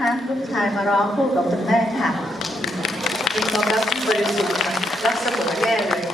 คะลูกชายมาร้องคู่กับคุณแม่ค่ะมีความรักบริสุทธิ์รักสมุอแน่เลย